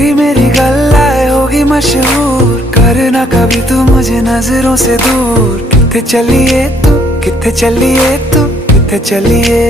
मेरी गल्लाए होगी मशहूर। करना कभी तू मुझे नज़रों से दूर। कितने चलिए तू कितने चलिए तू कितने चलिए?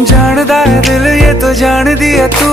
जानदा है दिल ये तो जान दिया तू।